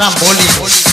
Trampoline.